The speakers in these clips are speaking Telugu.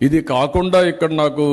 ఇది కాకుండా ఇక్కడ నాకు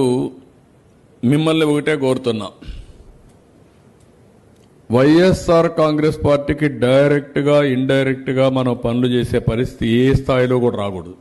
మిమ్మల్ని ఒకటే కోరుతున్నా. వైఎస్ఆర్ కాంగ్రెస్ పార్టీకి డైరెక్ట్గా ఇండైరెక్ట్గా మనం పనులు చేసే పరిస్థితి ఏ స్థాయిలో కూడా రాకూడదు.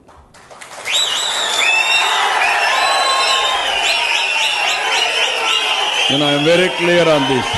నేను I'm very clear on this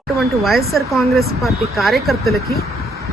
అటువంటి వైఎస్ఆర్ కాంగ్రెస్ పార్టీ కార్యకర్తలకి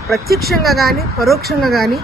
ప్రత్యక్షంగా కానీ పరోక్షంగా కానీ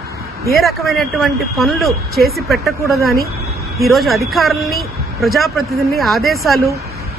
ఏ రకమైనటువంటి పనులు చేసి పెట్టకూడదని ఈరోజు అధికారుల్ని ప్రజాప్రతినిధుల్ని ఆదేశాలు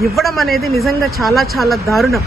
ఇవ్వడం అనేది నిజంగా చాలా చాలా దారుణం.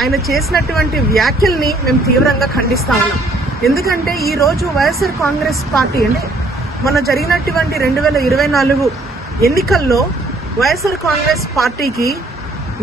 ఆయన చేసినటువంటి వ్యాఖ్యల్ని మేము తీవ్రంగా ఖండిస్తా ఉన్నాం. ఎందుకంటే ఈరోజు వైఎస్ఆర్ కాంగ్రెస్ పార్టీ అంటే మొన్న జరిగినటువంటి రెండు వేల ఇరవై నాలుగు ఎన్నికల్లో వైఎస్ఆర్ కాంగ్రెస్ పార్టీకి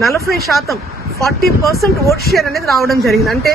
నలభై శాతం ఫార్టీ పర్సెంట్ ఓట్ షేర్ అనేది రావడం జరిగింది. అంటే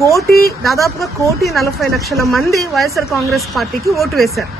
కోటి దాదాపుగా కోటి నలభై లక్షల మంది వైఎస్ఆర్ కాంగ్రెస్ పార్టీకి ఓటు వేశారు.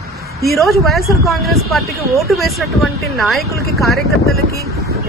ఈ రోజు వైఎస్ఆర్ కాంగ్రెస్ పార్టీకి ఓటు వేసినటువంటి నాయకులకి కార్యకర్తలకి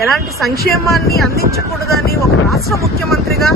ఎలాంటి సంక్షేమాన్ని అందించకూడదని ఒక రాష్ట్ర ముఖ్యమంత్రిగా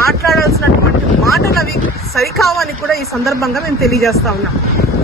మాట్లాడాల్సినటువంటి మాటలు అవి సరికావని కూడా ఈ సందర్భంగా మేము తెలియజేస్తా ఉన్నాం.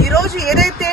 ఈరోజు ఏదైతే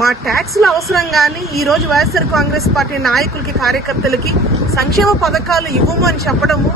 మా ట్యాక్స్ల అవసరం కానీ ఈరోజు వైఎస్ఆర్ కాంగ్రెస్ పార్టీ నాయకులకి కార్యకర్తలకి సంక్షేమ పథకాలు ఇవ్వము అని చెప్పడము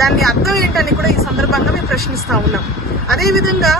దాన్ని అర్థం ఏంటని కూడా ఈ సందర్భంగా మేము ప్రశ్నిస్తూ ఉన్నాం. అదేవిధంగా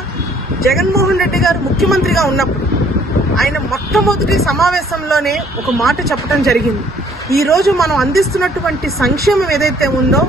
జగన్మోహన్ రెడ్డి గారు ముఖ్యమంత్రిగా ఉన్నప్పుడు ఆయన మొట్టమొదటి సమావేశంలోనే ఒక మాట చెప్పడం జరిగింది. ఈరోజు మనం అందిస్తున్నటువంటి సంక్షేమం ఏదైతే ఉందో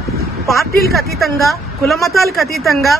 పార్టీలకు అతీతంగా కులమతాలకు అతీతంగా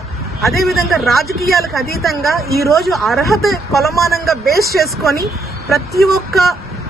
అదేవిధంగా రాజకీయాలకు అతీతంగా ఈరోజు అర్హత కొలమానంగా బేస్ చేసుకొని ప్రతి ఒక్క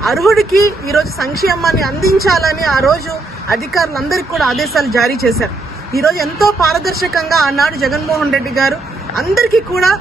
అర్హుడికి ఈరోజు సంక్షేమాన్ని అందించాలని ఆ రోజు అధికారులందరికీ కూడా ఆదేశాలు జారీ చేశారు. ఈరోజు ఎంతో పారదర్శకంగా ఆనాడు జగన్మోహన్ రెడ్డి గారు అందరికీ కూడా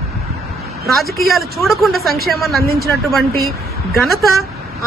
రాజకీయాలు చూడకుండా సంక్షేమాన్ని అందించినటువంటి ఘనత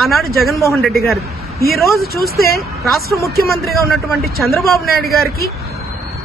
ఆనాడు జగన్మోహన్ రెడ్డి గారు ఈ రోజు చూస్తే రాష్ట్ర ముఖ్యమంత్రిగా ఉన్నటువంటి చంద్రబాబు నాయుడు గారికి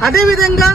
అదేవిధంగా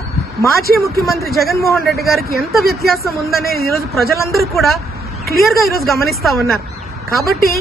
మాజీ ముఖ్యమంత్రి జగన్మోహన్ రెడ్డి గారికి ఎంత వ్యత్యాసం ఉందనే ఈరోజు ప్రజలందరూ కూడా క్లియర్గా ఈరోజు గమనిస్తూ ఉన్నారు. కాబట్టి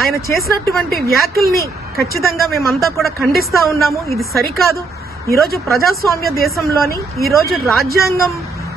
ఆయన చేసినటువంటి వ్యాఖ్యల్ని ఖచ్చితంగా మేమంతా కూడా ఖండిస్తూ ఉన్నాము. ఇది సరికాదు. ఈరోజు ప్రజాస్వామ్య దేశంలోని ఈరోజు రాజ్యాంగం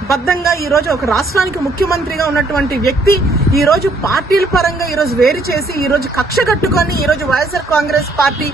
బద్దంగా ఈరోజు ఒక రాష్ట్రానికి ముఖ్యమంత్రిగా ఉన్నటువంటి వ్యక్తి ఈరోజు పార్టీల పరంగా ఈరోజు వేరు చేసి ఈరోజు కక్ష కట్టుకొని ఈరోజు వైఎస్ఆర్ కాంగ్రెస్ పార్టీ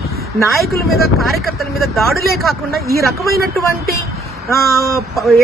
నాయకుల మీద కార్యకర్తల మీద దాడులే కాకుండా ఈ రకమైనటువంటి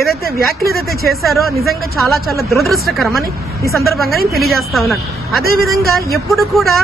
ఏదైతే వ్యాఖ్యలు ఏదైతే చేశారో నిజంగా చాలా చాలా దురదృష్టకరమని ఈ సందర్భంగా నేను తెలియజేస్తా ఉన్నాను. అదేవిధంగా ఎప్పుడు కూడా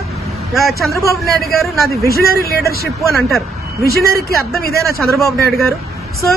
చంద్రబాబు నాయుడు గారు నాది విజనరీ లీడర్షిప్ అని అంటారు. విజనరీకి అర్థం ఇదేనా చంద్రబాబు నాయుడు గారు? సో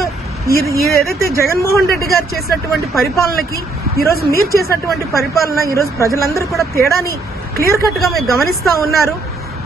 ఈ ఏదైతే జగన్మోహన్ రెడ్డి గారు చేసినటువంటి పరిపాలనకి ఈ రోజు మీరు చేసినటువంటి పరిపాలన ఈరోజు ప్రజలందరూ కూడా తేడాని క్లియర్ కట్గా మేము మీరు ఉన్నారు.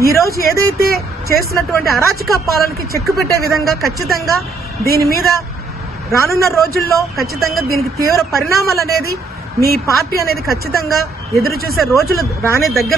ఈరోజు ఏదైతే చేస్తున్నటువంటి అరాచక పాలనకి చెక్కు పెట్టే విధంగా ఖచ్చితంగా దీని మీద రానున్న రోజుల్లో ఖచ్చితంగా దీనికి తీవ్ర పరిణామాలు అనేది మీ పార్టీ అనేది ఖచ్చితంగా ఎదురు చూసే రోజులు రానే దగ్గర